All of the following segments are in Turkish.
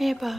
Merhaba.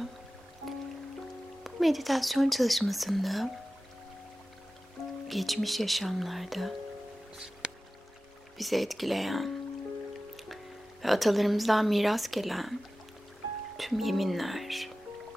Bu meditasyon çalışmasında geçmiş yaşamlarda bizi etkileyen ve atalarımızdan miras gelen tüm yeminler,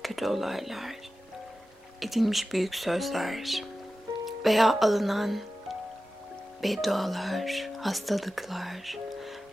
kötü olaylar, edilmiş büyük sözler veya alınan beddualar, hastalıklar,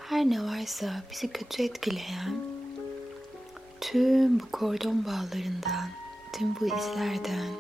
her ne varsa bizi kötü etkileyen tüm bu kordon bağlarından, tüm bu izlerden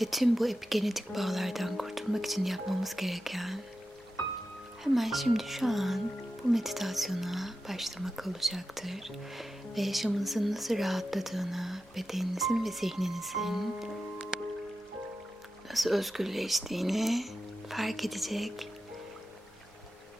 ve tüm bu epigenetik bağlardan kurtulmak için yapmamız gereken hemen şimdi şu an bu meditasyona başlamak olacaktır. Ve yaşamınızın nasıl rahatladığını, bedeninizin ve zihninizin nasıl özgürleştiğini fark edecek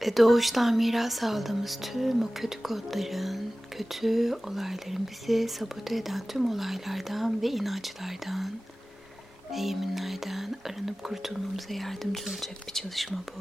ve doğuştan miras aldığımız tüm o kötü kodların, kötü olayların bizi sabote eden tüm olaylardan ve inançlardan ve yeminlerden aranıp kurtulmamıza yardımcı olacak bir çalışma bu.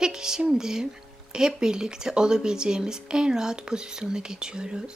Peki şimdi hep birlikte olabileceğimiz en rahat pozisyona geçiyoruz.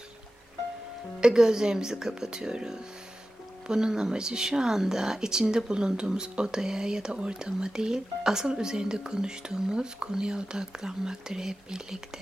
Gözlerimizi kapatıyoruz. Bunun amacı şu anda içinde bulunduğumuz odaya ya da ortama değil, asıl üzerinde konuştuğumuz konuya odaklanmaktır hep birlikte.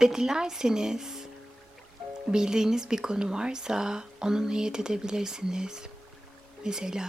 Ve dilerseniz bildiğiniz bir konu varsa onu niyet edebilirsiniz. Mesela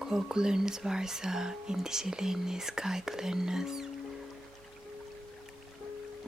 korkularınız varsa, endişeleriniz, kaygılarınız.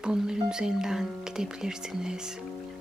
Bunların üzerinden gidebilirsiniz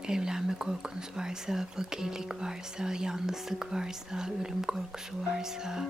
evlenme korkunuz varsa, fakirlik varsa, yalnızlık varsa, ölüm korkusu varsa,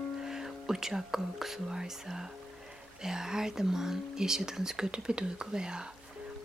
uçak korkusu varsa veya her zaman yaşadığınız kötü bir duygu veya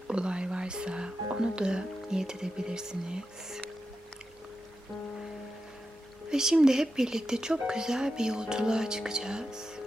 olay varsa onu da niyet edebilirsiniz. Ve şimdi hep birlikte çok güzel bir yolculuğa çıkacağız.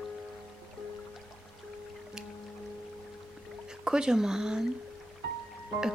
Kocaman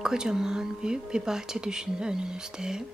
kocaman büyük bir bahçe düşünün önünüzde.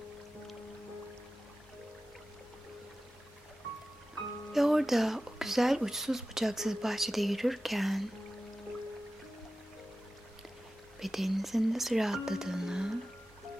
Ve orada o güzel uçsuz bucaksız bahçede yürürken bedeninizin nasıl rahatladığını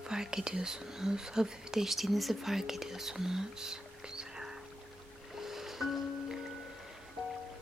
fark ediyorsunuz. Hafifleştiğinizi fark ediyorsunuz. Güzel.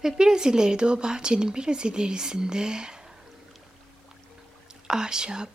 Ve biraz ileride o bahçenin biraz ilerisinde ahşap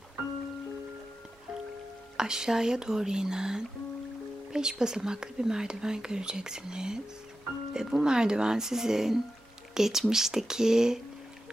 aşağıya doğru inen beş basamaklı bir merdiven göreceksiniz. Ve bu merdiven sizin geçmişteki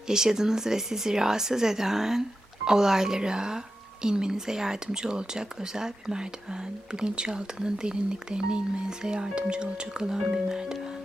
yaşadığınız ve sizi rahatsız eden olaylara inmenize yardımcı olacak özel bir merdiven. Bilinçaltının derinliklerine inmenize yardımcı olacak olan bir merdiven.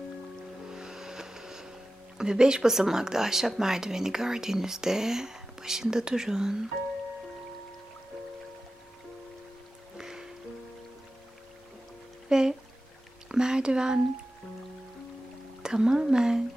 Ve beş basamaklı ahşap merdiveni gördüğünüzde başında durun. Ve merdiven tamamen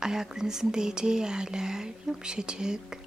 ayaklarınızın değeceği yerler yumuşacık.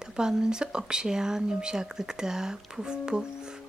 Tabanlarınızı okşayan yumuşaklıkta puf puf.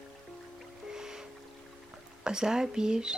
Özel bir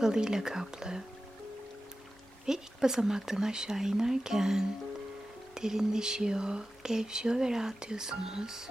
halıyla kaplı. Ve ilk basamaktan aşağı inerken derinleşiyor, gevşiyor ve rahatlıyorsunuz.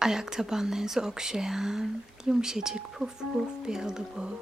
Ayak tabanlarınızı okşayan yumuşacık puf puf bir halı bu.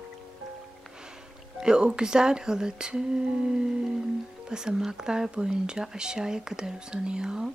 Ve o güzel halı tüm basamaklar boyunca aşağıya kadar uzanıyor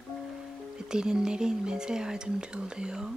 ve derinlere inmenize yardımcı oluyor.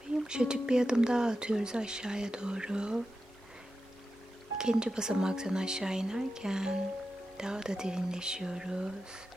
Ve yumuşacık bir adım daha atıyoruz aşağıya doğru. İkinci basamaktan aşağı inerken daha da derinleşiyoruz.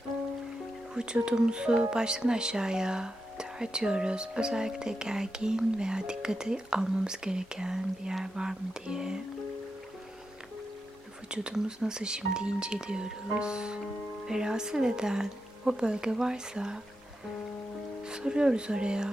Vücudumuzu baştan aşağıya tartıyoruz. Özellikle gergin veya dikkati almamız gereken bir yer var mı diye. Vücudumuz nasıl şimdi inceliyoruz. Ve rahatsız eden o bölge varsa soruyoruz oraya.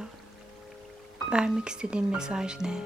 Vermek istediğim mesaj ne?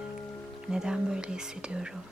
Neden böyle hissediyorum?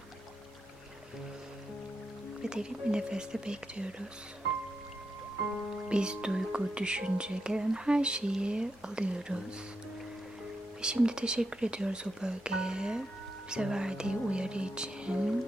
Ve derin bir nefeste bekliyoruz. Biz duygu, düşünce, gelen her şeyi alıyoruz. Ve şimdi teşekkür ediyoruz o bölgeye. Bize verdiği uyarı için.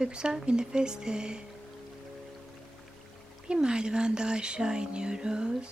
Ve güzel bir nefesle Bir merdiven daha aşağı iniyoruz.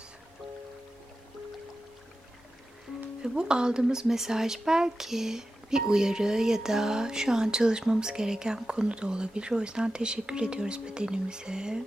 Ve bu aldığımız mesaj belki bir uyarı ya da şu an çalışmamız gereken konu da olabilir. O yüzden teşekkür ediyoruz bedenimize.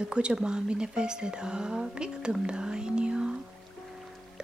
Ve kocaman bir nefesle daha bir adım daha iniyor.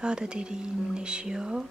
Daha da derinleşiyor.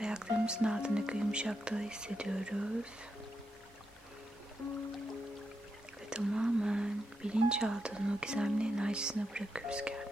Ayaklarımızın altındaki yumuşaklığı hissediyoruz. Ve tamamen bilinçaltının o gizemli enerjisine bırakıyoruz kendimizi.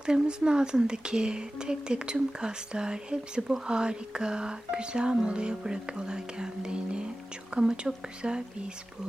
Ayaklarımızın altındaki tek tek tüm kaslar hepsi bu harika, güzel molaya bırakıyorlar kendilerini. Çok ama çok güzel bir his bu.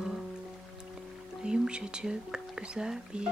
Ve yumuşacık, güzel bir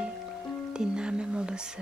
dinlenme molası.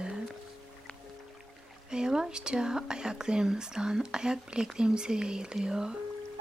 Ve yavaşça ayaklarımızdan ayak bileklerimize yayılıyor.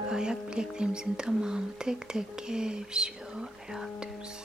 Ve ayak bileklerimizin tamamı tek tek gevşiyor ve rahatlıyoruz.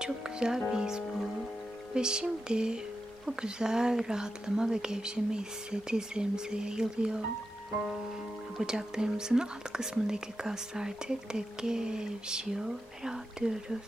Çok güzel bir his bu. Ve şimdi bu güzel rahatlama ve gevşeme hissi dizlerimize yayılıyor. Ve bacaklarımızın alt kısmındaki kaslar tek tek gevşiyor ve rahatlıyoruz.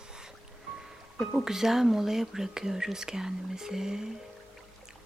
Ve bu güzel molaya bırakıyoruz kendimizi.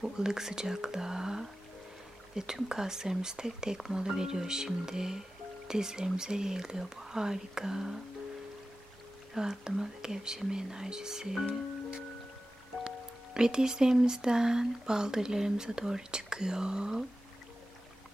Bu ılık sıcaklığa ve tüm kaslarımız tek tek mola veriyor şimdi. Dizlerimize yayılıyor bu harika rahatlama ve gevşeme enerjisi. Ve dizlerimizden baldırlarımıza doğru çıkıyor.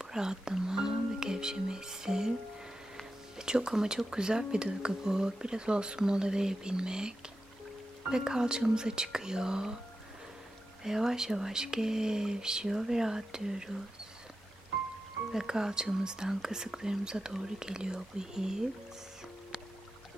Bu rahatlama ve gevşeme hissi. Ve çok ama çok güzel bir duygu bu. Biraz olsun mola verebilmek. Ve kalçamıza çıkıyor. Ve yavaş yavaş gevşiyor ve rahatlıyoruz. Ve kalçamızdan kasıklarımıza doğru geliyor bu his.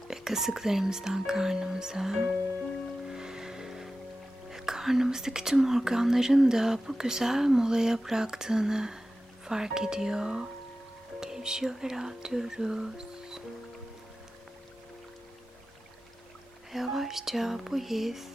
Ve kasıklarımızdan karnımıza. Karnımızdaki tüm organların da bu güzel molaya bıraktığını fark ediyor. Gevşiyor ve rahatlıyoruz. Yavaşça bu his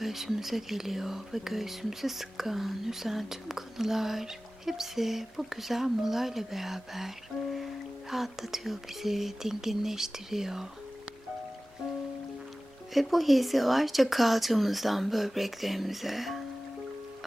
göğsümüze geliyor ve göğsümüzü sıkan, üzen tüm konular hepsi bu güzel molayla beraber rahatlatıyor bizi, dinginleştiriyor. Ve bu his yavaşça kalçamızdan böbreklerimize,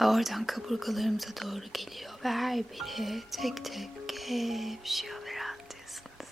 oradan kaburgalarımıza doğru geliyor ve her biri tek tek gevşiyor ve rahatlıyorsunuz.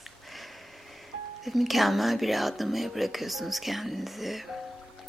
Ve mükemmel bir rahatlamaya bırakıyorsunuz kendinizi.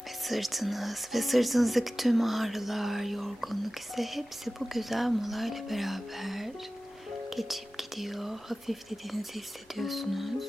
Ve sırtınız ve sırtınızdaki tüm ağrılar, yorgunluk ise hepsi bu güzel molayla beraber geçip gidiyor. Hafiflediğinizi hissediyorsunuz.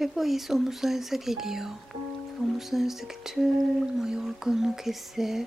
Ve bu his omuzlarınıza geliyor. Ve omuzlarınızdaki tüm o yorgunluk hissi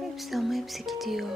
hepsi ama hepsi gidiyor.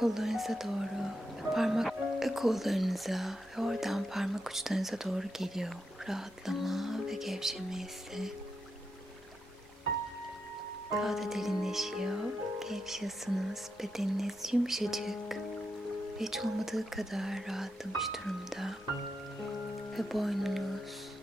Kollarınıza doğru ve parmak ve kollarınıza ve oradan parmak uçlarınıza doğru geliyor. Rahatlama ve gevşeme hissi. Daha da derinleşiyor. Gevşiyorsunuz. Bedeniniz yumuşacık hiç olmadığı kadar rahatlamış durumda. Ve boynunuz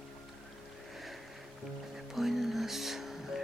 boynunuz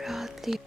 rahatlıyor.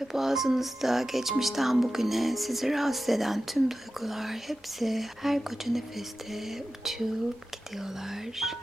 Ve boğazınızda geçmişten bugüne sizi rahatsız eden tüm duygular hepsi her koca nefeste uçup gidiyorlar.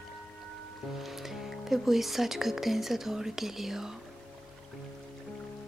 Ve bu his saç köklerinize doğru geliyor.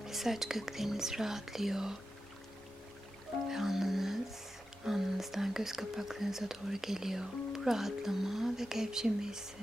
Ve saç kökleriniz rahatlıyor. Ve alnınız alnınızdan göz kapaklarınıza doğru geliyor. Bu rahatlama ve gevşeme hissi.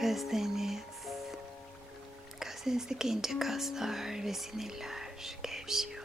Gözleriniz, gözlerinizdeki ince kaslar ve sinirler gevşiyor.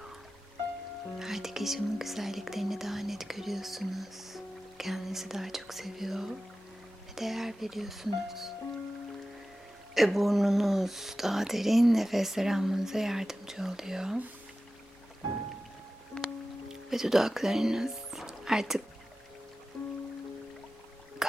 Artık yaşamın güzelliklerini daha net görüyorsunuz. Kendinizi daha çok seviyor ve değer veriyorsunuz. Ve burnunuz daha derin nefesler almanıza yardımcı oluyor. Ve dudaklarınız artık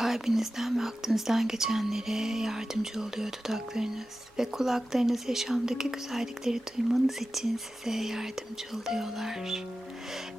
kalbinizden ve aklınızdan geçenlere yardımcı oluyor dudaklarınız. Ve kulaklarınız yaşamdaki güzellikleri duymanız için size yardımcı oluyorlar.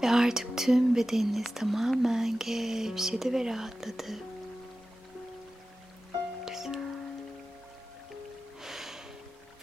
Ve artık tüm bedeniniz tamamen gevşedi ve rahatladı.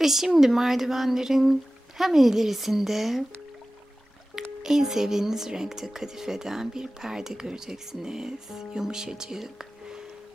Ve şimdi merdivenlerin hemen ilerisinde en sevdiğiniz renkte kadifeden bir perde göreceksiniz. Yumuşacık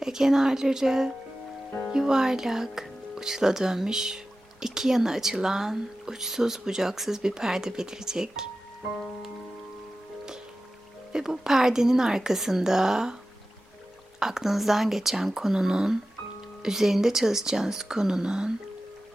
ve kenarları yuvarlak, uçla dönmüş, iki yana açılan, uçsuz bucaksız bir perde belirecek. Ve bu perdenin arkasında aklınızdan geçen konunun, üzerinde çalışacağınız konunun,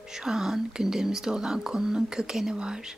şu an gündemimizde olan konunun kökeni var.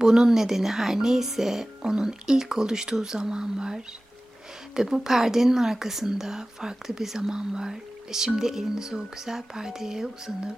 Bunun nedeni her neyse onun ilk oluştuğu zaman var. Ve bu perdenin arkasında farklı bir zaman var. Ve şimdi elinizi o güzel perdeye uzanıp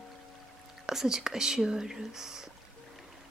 azıcık aşıyoruz.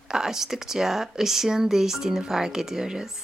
Açtıkça ışığın değiştiğini fark ediyoruz.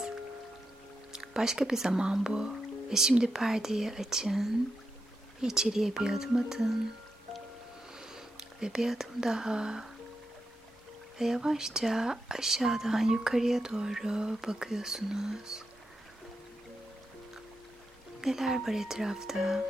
Başka bir zaman bu. Ve şimdi perdeyi açın. Ve içeriye bir adım atın. Ve bir adım daha. Ve yavaşça aşağıdan yukarıya doğru bakıyorsunuz. Neler var etrafta?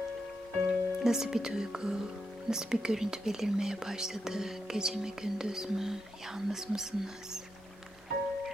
Nasıl bir duygu, nasıl bir görüntü belirmeye başladı? Gece mi gündüz mü? Yalnız mısınız?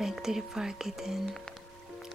Renkleri fark edin.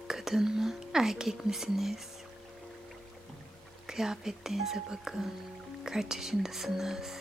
Kadın mı, erkek misiniz? Kıyafetlerinize bakın. Kaç yaşındasınız?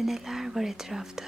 Ve neler var etrafta?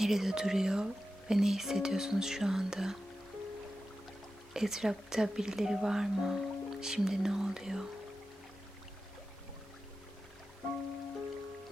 Nerede duruyor ve ne hissediyorsunuz şu anda? Etrafta birileri var mı? Şimdi ne oluyor?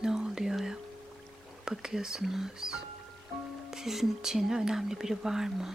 Ne oluyor ya? Bakıyorsunuz. Sizin için önemli biri var mı?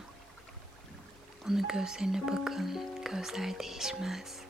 Onun gözlerine bakın. Gözler değişmez.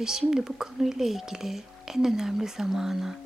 Ve şimdi bu konuyla ilgili en önemli zamana,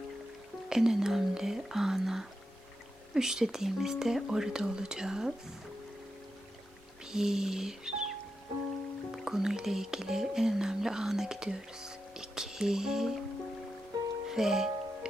en önemli ana, üç dediğimizde orada olacağız. Bir, bu konuyla ilgili en önemli ana gidiyoruz. İki ve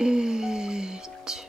üç.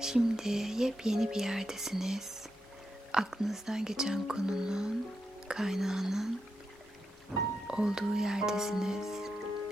Şimdi yepyeni bir yerdesiniz. Aklınızdan geçen konunun, kaynağının olduğu yerdesiniz.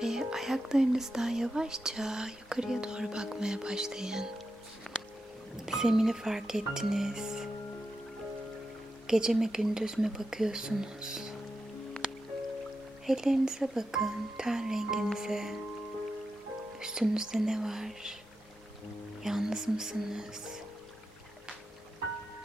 Ve ayaklarınızdan yavaşça yukarıya doğru bakmaya başlayın. Zemini fark ettiniz. Gece mi gündüz mü bakıyorsunuz? Ellerinize bakın, ten renginize. Üstünüzde ne var? Yalnız mısınız?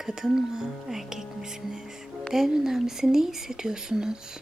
Kadın mı, erkek misiniz? Ve en önemlisi ne hissediyorsunuz?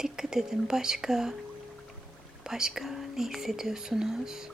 Dikkat edin başka başka ne hissediyorsunuz?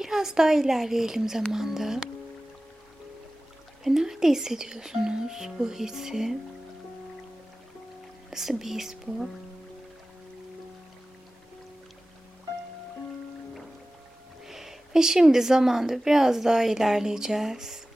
Biraz daha ilerleyelim zamanda. Ve nerede hissediyorsunuz bu hissi? Nasıl bir his bu? Ve şimdi zamanda biraz daha ilerleyeceğiz.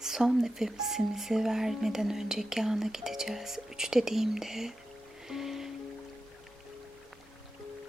Son nefesimizi vermeden önceki ana gideceğiz. Üç dediğimde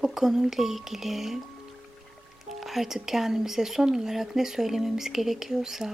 bu konuyla ilgili artık kendimize son olarak ne söylememiz gerekiyorsa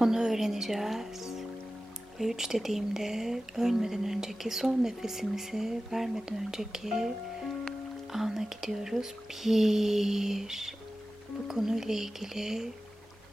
onu öğreneceğiz. Ve üç dediğimde ölmeden önceki son nefesimizi vermeden önceki ana gidiyoruz. Bir. Bu konuyla ilgili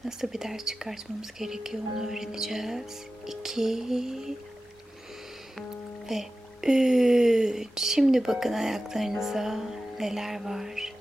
nasıl bir ders çıkartmamız gerekiyor onu öğreneceğiz. İki. Ve üç. Şimdi bakın ayaklarınıza neler var.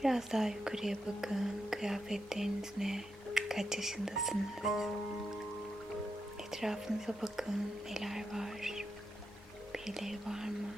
Biraz daha yukarıya bakın. Kıyafetleriniz ne? Kaç yaşındasınız? Etrafınıza bakın. Neler var? Birileri var mı?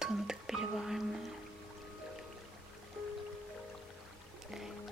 Tanıdık biri var mı?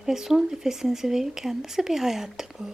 Ve son nefesinizi verirken nasıl bir hayattı bu?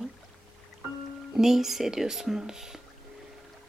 Ne hissediyorsunuz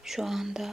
şu anda?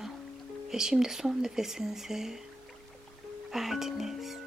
Ve şimdi son nefesinizi verdiniz.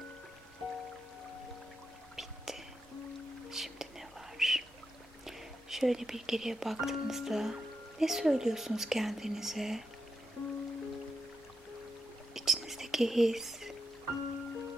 Bitti. Şimdi ne var? Şöyle bir geriye baktığınızda ne söylüyorsunuz kendinize? İçinizdeki his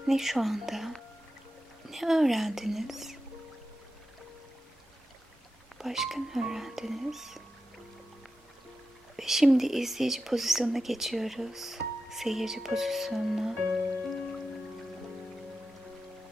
ne şu anda? Ne öğrendiniz? Başka ne öğrendiniz? Ve şimdi izleyici pozisyonuna geçiyoruz. Seyirci pozisyonuna.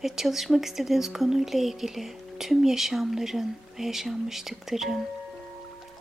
Ve çalışmak istediğiniz konuyla ilgili tüm yaşamların ve yaşanmışlıkların,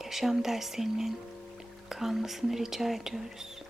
yaşam derslerinin kalmasını rica ediyoruz.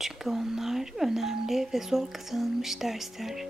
Çünkü onlar önemli ve zor kazanılmış dersler.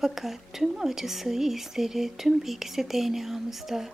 Fakat tüm acısı, izleri, tüm bilgisi DNA'mızda,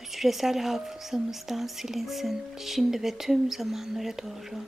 hücresel hafızamızdan silinsin şimdi ve tüm zamanlara doğru.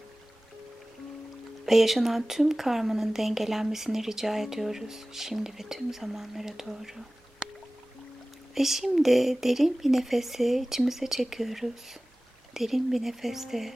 Ve yaşanan tüm karmanın dengelenmesini rica ediyoruz şimdi ve tüm zamanlara doğru. Ve şimdi derin bir nefesi içimize çekiyoruz. Derin bir nefeste.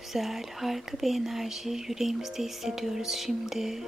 Güzel, harika bir enerji yüreğimizde hissediyoruz şimdi.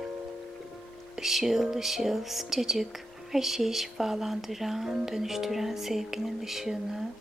Işıl ışıl, sıcacık, her şeyi şifalandıran, dönüştüren sevginin ışığını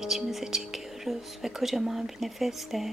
içimize çekiyoruz ve kocaman bir nefesle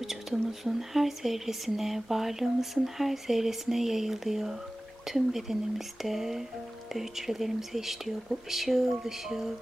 vücudumuzun her zerresine, varlığımızın her zerresine yayılıyor. Tüm bedenimizde ve hücrelerimize işliyor bu ışıl ışıl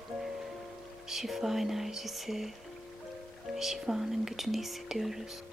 şifa enerjisi ve şifanın gücünü hissediyoruz.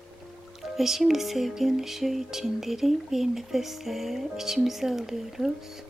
Ve şimdi sevginin ışığı için derin bir nefesle içimize alıyoruz.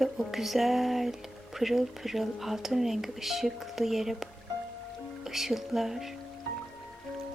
Ve o güzel pırıl pırıl altın rengi ışıklı yere ışıllar.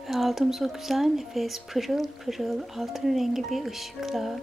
Ve aldığımız o güzel nefes pırıl pırıl altın rengi bir ışıkla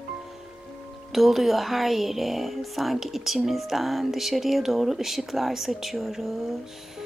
doluyor her yere. Sanki içimizden dışarıya doğru ışıklar saçıyoruz.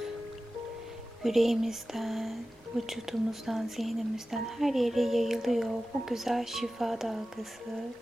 Yüreğimizden, vücudumuzdan, zihnimizden her yere yayılıyor bu güzel şifa dalgası.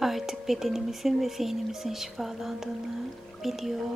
Artık bedenimizin ve zihnimizin şifalandığını biliyor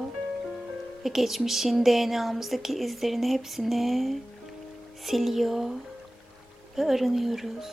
ve geçmişin DNA'mızdaki izlerini hepsini siliyor ve arınıyoruz.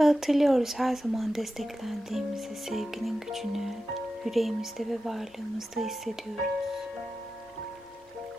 Ve hatırlıyoruz her zaman desteklendiğimizi, sevginin gücünü yüreğimizde ve varlığımızda hissediyoruz.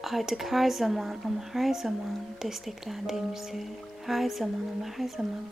Artık her zaman ama her zaman desteklendiğimizi, her zaman ama her zaman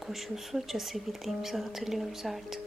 koşulsuzca sevildiğimizi hatırlıyoruz artık.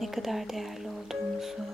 Ne kadar değerli olduğumuzu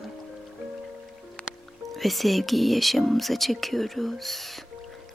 ve sevgiyi yaşamımıza çekiyoruz.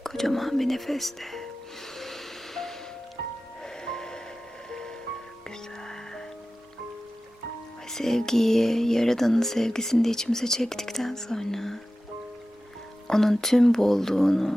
Kocaman bir nefeste. Güzel. Ve sevgiyi, Yaradan'ın sevgisini de içimize çektikten sonra onun tüm bolluğunu,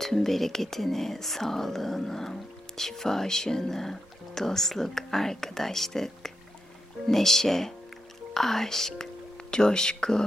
tüm bereketini, sağlığını, şifa ışığını, dostluk, arkadaşlık, neşe, aşk, coşku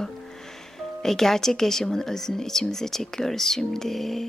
ve gerçek yaşamın özünü içimize çekiyoruz şimdi.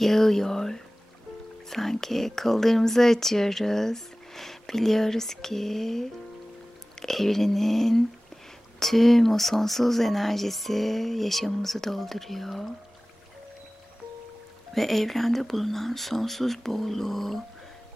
Yağıyor. Sanki kollarımızı açıyoruz. Biliyoruz ki evrenin tüm o sonsuz enerjisi yaşamımızı dolduruyor. Ve evrende bulunan sonsuz bolluğu,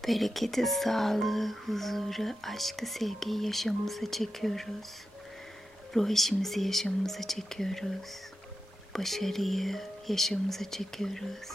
bereketi, sağlığı, huzuru, aşkı, sevgiyi yaşamımıza çekiyoruz. Ruh işimizi yaşamımıza çekiyoruz. Başarıyı yaşamımıza çekiyoruz.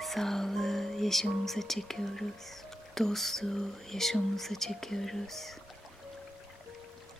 Sağlığı yaşamımıza çekiyoruz. Dostluğu yaşamımıza çekiyoruz.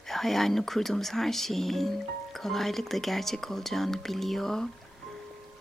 Ve hayalini kurduğumuz her şeyin kolaylıkla gerçek olacağını biliyor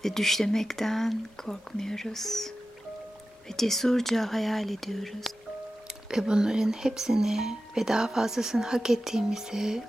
ve düşlemekten korkmuyoruz ve cesurca hayal ediyoruz. Ve bunların hepsini ve daha fazlasını hak ettiğimizi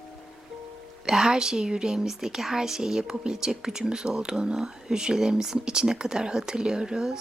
ve her şeyi yüreğimizdeki her şeyi yapabilecek gücümüz olduğunu hücrelerimizin içine kadar hatırlıyoruz.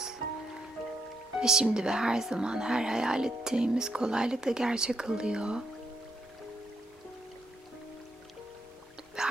Ve şimdi ve her zaman her hayal ettiğimiz kolaylıkla gerçek oluyor.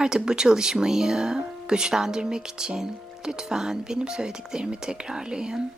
Artık bu çalışmayı güçlendirmek için lütfen benim söylediklerimi tekrarlayın.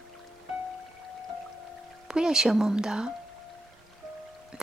Bu yaşamımda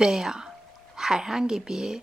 veya herhangi bir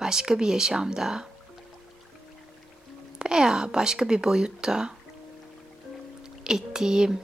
başka bir yaşamda veya başka bir boyutta ettiğim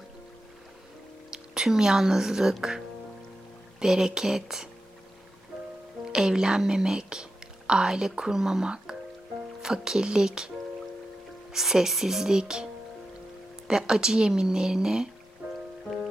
tüm yalnızlık, bereket, evlenmemek, aile kurmamak, fakirlik, sessizlik, ve acı yeminlerini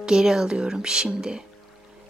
geri alıyorum şimdi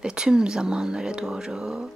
ve tüm zamanlara doğru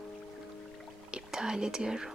iptal ediyorum.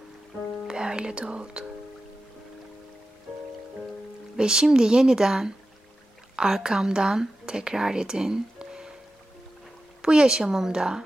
Ve öyle de oldu. Ve şimdi yeniden arkamdan tekrar edin. Bu yaşamımda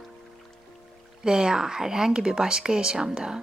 veya herhangi bir başka yaşamda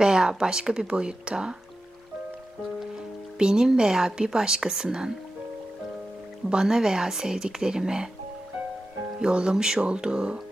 veya başka bir boyutta benim veya bir başkasının bana veya sevdiklerime yollamış olduğu,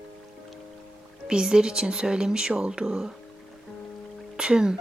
bizler için söylemiş olduğu tüm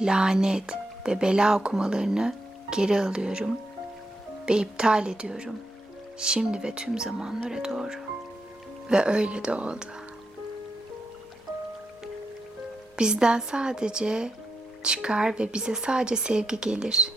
lanet ve bela okumalarını geri alıyorum ve iptal ediyorum. Şimdi ve tüm zamanlara doğru. Ve öyle de oldu. Bizden sadece çıkar ve bize sadece sevgi gelir.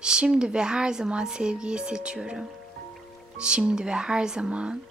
Şimdi ve her zaman sevgiyi seçiyorum. Şimdi ve her zaman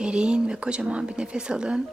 derin ve kocaman bir nefes alın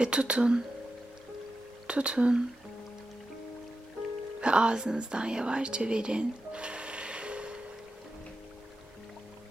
ve tutun. Tutun ve ağzınızdan yavaşça verin.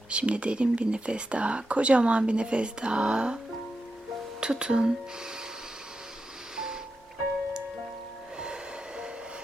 Şimdi derin bir nefes daha, kocaman bir nefes daha. Tutun.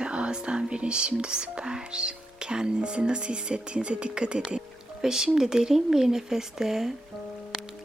Ve ağızdan verin şimdi süper. Kendinizi nasıl hissettiğinize dikkat edin. Ve şimdi derin bir nefeste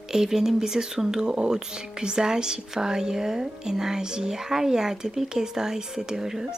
evrenin bize sunduğu o güzel şifayı, enerjiyi her yerde bir kez daha hissediyoruz.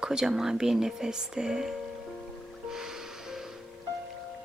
Kocaman bir nefeste.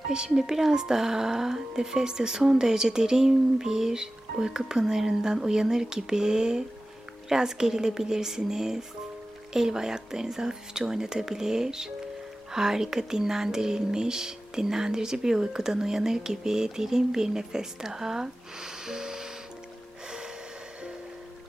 Ve şimdi biraz daha nefeste son derece derin bir uyku pınarından uyanır gibi biraz gerilebilirsiniz. El ve ayaklarınızı hafifçe oynatabilir. Harika dinlendirilmiş, dinlendirici bir uykudan uyanır gibi derin bir nefes daha.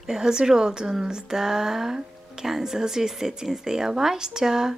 Ve hazır olduğunuzda, kendinizi hazır hissettiğinizde yavaşça,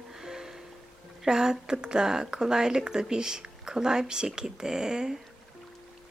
rahatlıkla, kolaylıkla bir kolay bir şekilde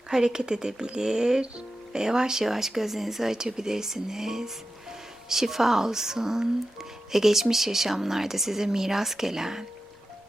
hareket edebilir ve yavaş yavaş gözlerinizi açabilirsiniz. Şifa olsun ve geçmiş yaşamlarda size miras gelen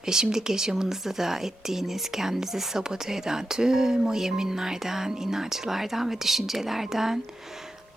ve şimdiki yaşamınızda da ettiğiniz, kendinizi sabote eden tüm o yeminlerden, inançlardan ve düşüncelerden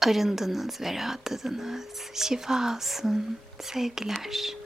arındınız ve rahatladınız. Şifa olsun. Sevgiler.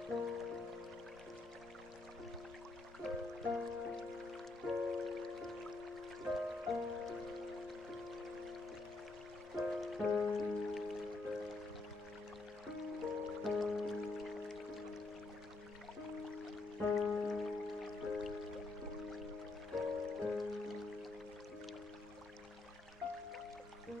thank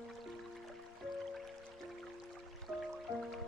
you